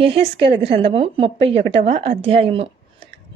ఎహెస్కెల్ గ్రంథము ముప్పై ఒకటవ అధ్యాయము.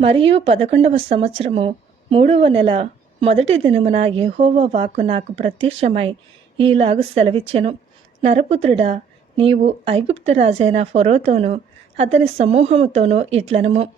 మరియు పదకొండవ సంవత్సరము మూడవ నెల మొదటి దినమున యెహోవా వాక్కు నాకు ప్రత్యక్షమై ఈలాగు సెలవిచ్చెను. నరపుత్రుడా నీవు ఐగుప్తు రాజైన ఫొరోతోనూ అతని సమూహముతోనూ ఇట్లనము.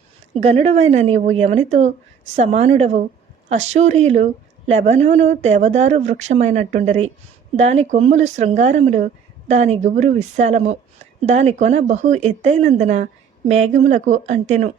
గనుడవైన నీవు ఎవనితో సమానుడవు? అశూరియులు లెబనోను దేవదారు వృక్షమైనట్టుండరి. దాని కొమ్ములు శృంగారములు దాని గుబురు విశాలము. దాని కొన బహు ఎత్తైనందున మేఘములకు అంటెను.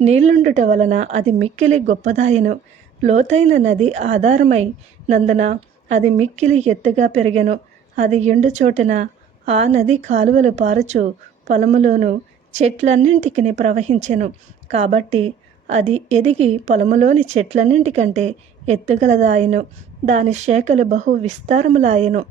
నీళ్ళుండుట వలన అది మిక్కిలి గొప్పదాయను. లోతైన నది ఆధారమై నందున అది మిక్కిలి ఎత్తుగా పెరిగెను. అది ఎండు చోటున ఆ నది కాలువలు పారుచు పొలములోను చెట్లన్నింటికి ప్రవహించెను. కాబట్టి అది ఎదిగి పొలములోని చెట్లన్నింటికంటే ఎత్తుగలదాయను. దాని శాఖలు బహు విస్తారములాయను.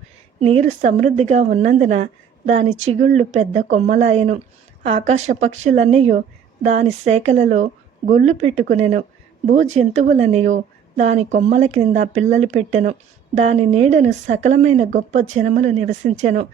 నీరు సమృద్ధిగా ఉన్నందున దాని చిగుళ్ళు పెద్ద కొమ్మలాయను. ఆకాశ పక్షులన్నయో దాని శాఖలలో గుళ్ళు పెట్టుకునెను. భూ జంతువులనియో దాని కొమ్మల క్రింద పిల్లలు పెట్టెను. దాని నీడను సకలమైన గొప్ప జనములు నివసించెను.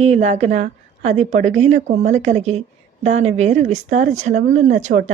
ఈలాగున అది పొడుగైన కొమ్మలు కలిగి దాని వేరు విస్తార జలములున్న చోట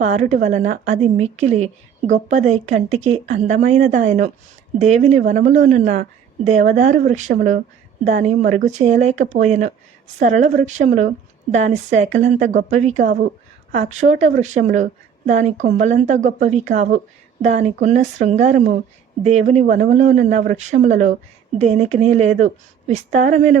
పారుటి వలన అది మిక్కిలి గొప్పదై కంటికి అందమైనదాయను. దేవుని వనములోనున్న దేవదారు వృక్షములు దాని మరుగు చేయలేకపోయెను. సరళ వృక్షములు దాని శాఖలంత గొప్పవి కావు. అక్షోట వృక్షములు దాని కొమ్మలంత గొప్పవి కావు. దానికున్న శృంగారము దేవుని వనములోనున్న వృక్షములలో దేనికినే లేదు. విస్తారమైన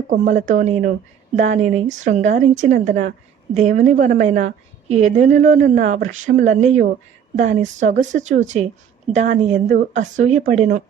కొమ్మలతో నేను దానిని శృంగారించినందున దేవుని వనమైన ఏదేనిలోనున్న వృక్షములన్నీ దాని సొగసు చూచి దాని ఎందు అసూయపడెను.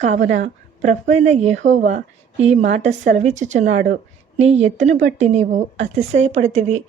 కావున ప్రభు అయిన యెహోవా ఈ మాట సెలవిచ్చుచున్నాడు. నీ ఎత్తును బట్టి నీవు అతిశయపడితివి.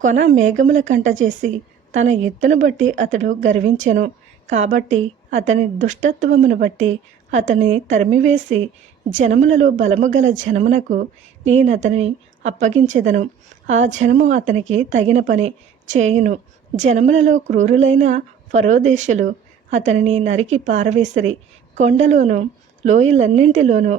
కొన మేఘముల కంట చేసి తన ఎత్తును బట్టి అతడు గర్వించెను. కాబట్టి అతని దుష్టత్వమును బట్టి అతని తరిమివేసి జనములలో బలము గల జనమునకు నేను అప్పగించెదను. ఆ జనము అతనికి తగిన పని చేయును. జనములలో క్రూరులైన ఫరోదేశులు అతనిని నరికి పారవేసిరి. కొండలోను లోయలన్నింటిలోనూ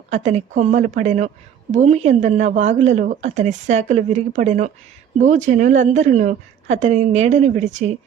అతని కొమ్మలు పడెను. భూమి ఎందున్న వాగులలో అతని శాఖలు విరిగిపడెను. భూజనులందరూ అతని నీడను విడిచి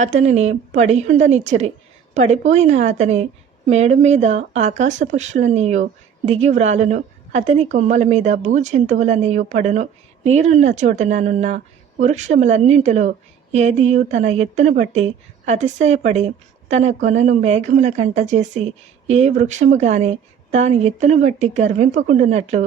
అతనిని పడియుండనిచ్చిరి. పడిపోయిన అతని మేడు మీద ఆకాశ పక్షులన్నీయు దిగి వ్రాలును అతని కొమ్మల మీద భూ జంతువులన్నీయు పడును. నీరున్న చోటుననున్న వృక్షములన్నింటిలో ఏదియు తన ఎత్తును బట్టి అతిశయపడి తన కొనను మేఘముల కంట చేసి ఏ వృక్షము గాని దాని ఎత్తును బట్టి గర్వింపకుండునట్లు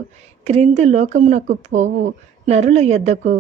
క్రింది లోకమునకు పోవు నరుల యొద్దకు.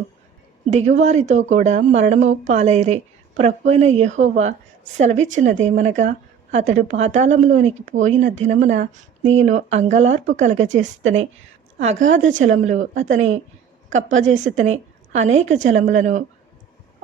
దిగువారితో కూడా మరణము పాలైరే. ప్రభువైన యహోవా సెలవిచ్చినదేమనగా అతడు పాతాళంలోనికి పోయిన దినమున నేను అంగలార్పు కలగచేసితనే అగాధ జలములు అతని కప్పజేసితనే అనేక జలములను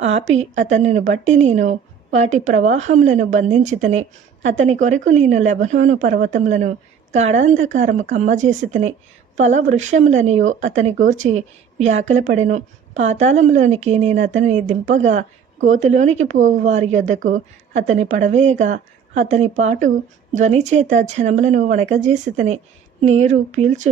ఆపి అతనిని బట్టి నేను వాటి ప్రవాహములను బంధించితని. అతని కొరకు నేను లెబనోను పర్వతములను గాఢాంధకారము కమ్మజేసితని. ఫల ఫలవృక్షములనియు అతని గూర్చి వ్యాకులపడెను. పాతాళంలోనికి నేను అతనిని దింపగా గోతులోనికి పోవు వారి యొద్దకు అతని పడవేయగా అతని పాటు ధ్వని చేత జనములను వణకజేసితని. నీరు పీల్చు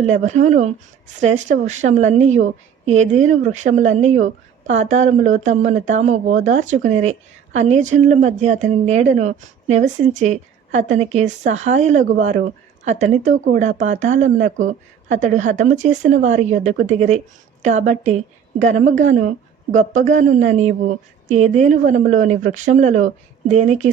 లెబనోను శ్రేష్ఠ వృక్షములన్నీయు ఏదేను వృక్షములన్నీయు పాతాళములో తమను తాము ఓదార్చుకునిరి. అన్యజనుల మధ్య అతని నీడను నివసించి అతనికి సహాయలగువారు. అతనితో కూడా పాతాళమునకు అతడు హతము చేసిన వారి యొద్దకు దిగిరి. కాబట్టి ఘనముగాను గొప్పగానున్న నీవు ఏదేను వనములోని వృక్షములలో దేనికి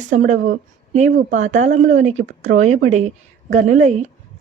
సముడవు నీవు పాతాళంలోనికి త్రోయబడి గనులై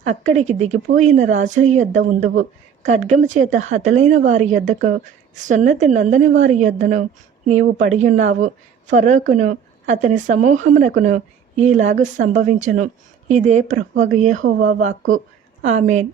అక్కడికి దిగిపోయిన రాజుల యొద్ద ఉందువు. ఖడ్గము చేత హతలైన వారి యొద్దకు సున్నతి నందని వారి యొద్దను నీవు పడియున్నావు. ఫరోకును అతని సమూహమునకును ఈలాగు సంభవించును. ఇదే ప్రభువగు యహోవా వాక్కు. ఆమెన్.